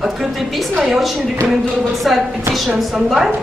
открытые письма, я очень рекомендую веб-сайт Petitions Online.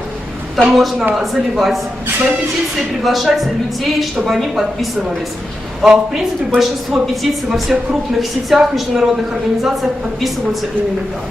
Там можно заливать свои петиции, приглашать людей, чтобы они подписывались. А, В принципе, большинство петиций во всех крупных сетях, международных организациях подписываются именно так.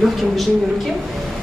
Легким движением руки.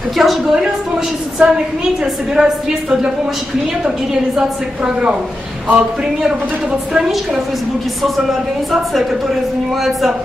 Как я уже говорила, с помощью социальных медиа собирают средства для помощи клиентам и реализации программ. А, К примеру, вот эта вот страничка на Фейсбуке создана организация, которая занимается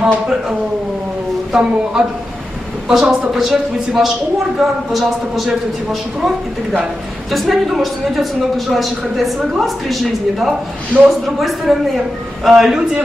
а, э, там, пожалуйста, пожертвуйте ваш орган, пожалуйста, пожертвуйте вашу кровь и так далее. То есть ну, я не думаю, что найдется много желающих отдать свой глаз при жизни, да, но с другой стороны, э, люди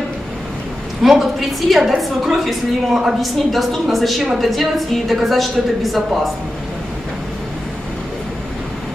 могут прийти и отдать свою кровь, если им объяснить доступно, зачем это делать и доказать, что это безопасно.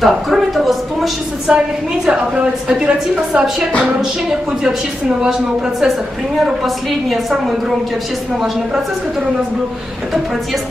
Так, кроме того, с помощью социальных медиа опера- оперативно сообщают о нарушениях в ходе общественно важного процесса. К примеру, последний, самый громкий общественно важный процесс, который у нас был, это протест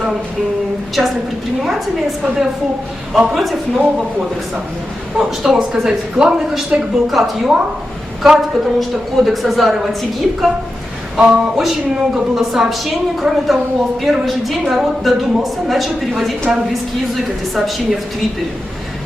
частных предпринимателей СПД ФУП а, против нового кодекса. Ну, что вам сказать, главный хэштег был КАТ.ЮА, КАТ, потому что кодекс Азарова Тигибко, а, Очень много было сообщений. Кроме того, в первый же день народ додумался, начал переводить на английский язык эти сообщения в Твиттере.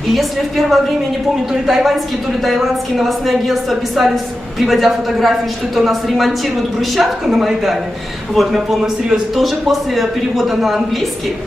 И если в первое время, я не помню, то ли тайваньские, то ли таиландские новостные агентства писали, приводя фотографии, что это у нас ремонтируют брусчатку на Майдане, вот, на полном серьезе, то уже после перевода на английский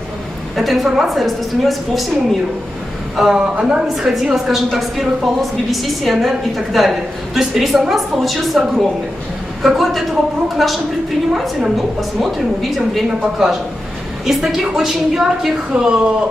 эта информация распространилась по всему миру. А, Она не сходила, скажем так, с первых полос BBC, CNN и так далее. То есть резонанс получился огромный. Какой от этого прок нашим предпринимателям? Ну, посмотрим, увидим, время покажет. Из таких очень ярких э,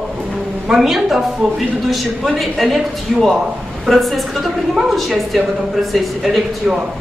моментов предыдущих были Elect.ua. Процесс. Кто-то принимал участие в этом процессе Elect.ua?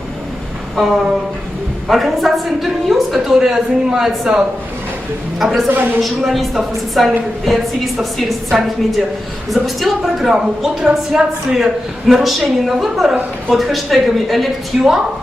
А, Организация Интерньюз, которая занимается образованием журналистов и социальных и активистов в сфере социальных медиа, запустила программу по трансляции нарушений на выборах под хэштегами Elect.ua,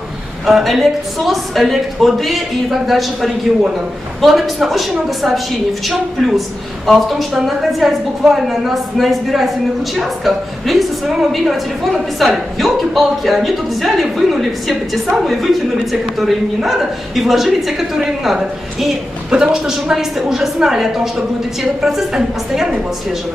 ElectSOS, ElectOD и так дальше по регионам. Было написано очень много сообщений. В чем плюс? А, В том, что находясь буквально на, на избирательных участках, люди со своего мобильного телефона писали, елки-палки, они тут взяли, вынули все эти самые, выкинули те, которые им не надо, и вложили те, которые им надо. И потому что журналисты уже знали о том, что будет идти этот процесс, они постоянно его отслеживали.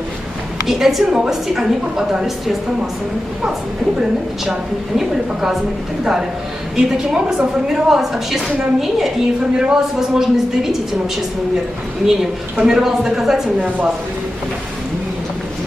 И эти новости, они попадали в средства массовой информации. Они были напечатаны, они были показаны и так далее. И таким образом формировалось общественное мнение и формировалась возможность давить этим общественным мнением, формировалась доказательная база.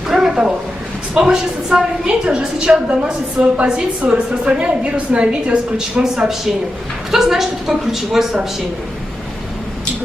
Кроме того, с помощью социальных медиа уже сейчас доносит свою позицию, распространяя вирусное видео с ключевым сообщением. Кто знает, что такое ключевое сообщение?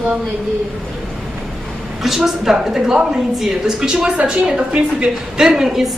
Главная идея. Ключевое, да, это главная идея. То есть ключевое сообщение это в принципе термин из,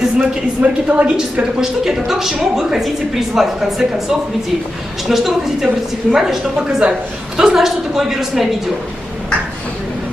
из, марке- из маркетологической такой штуки, это то, к чему вы хотите призвать в конце концов людей. На что вы хотите обратить их внимание, что показать. Кто знает, что такое вирусное видео?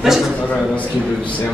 Значит, Которая раскидывает всем.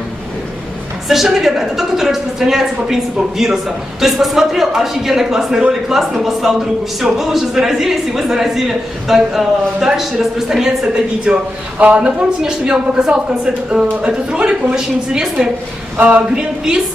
Совершенно верно. Это то, которое распространяется по принципу вируса. То есть посмотрел офигенно классный ролик, классно послал другу. Все, вы уже заразились, и вы заразили так, э, дальше, распространяется это видео. А, напомните мне, что я вам показала в конце э, этот ролик, он очень интересный. А, Greenpeace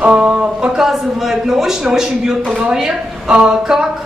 а, показывает научно, очень бьет по голове, а, как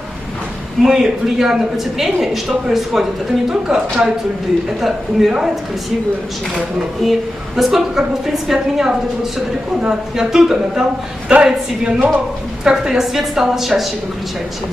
мы влияем на потепление и что происходит. Это не только тают льды, это умирают красивые животные. И насколько, как бы, в принципе, от меня вот это вот все далеко, да, я тут, она там, тает себе, но как-то я свет стала чаще выключать, честно.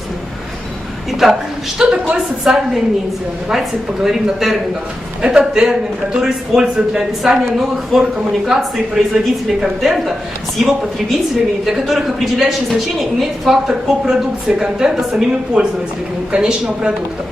Итак, что такое социальные медиа? Давайте поговорим на терминах. Это термин, который используют для описания новых форм коммуникации производителей контента с его потребителями, для которых определяющее значение имеет фактор копродукции контента самими пользователями конечного продукта.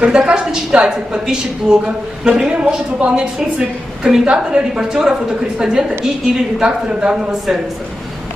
Когда каждый читатель, подписчик блога, например, может выполнять функции комментатора, репортера, фотокорреспондента и или редактора данного сервиса.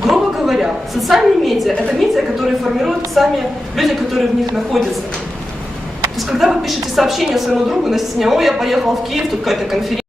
Грубо говоря, социальные медиа – это медиа, которые формируют сами люди, которые в них находятся. То есть, когда вы пишете сообщение своему другу на стене, о, я поехал в Киев, тут какая-то конференция,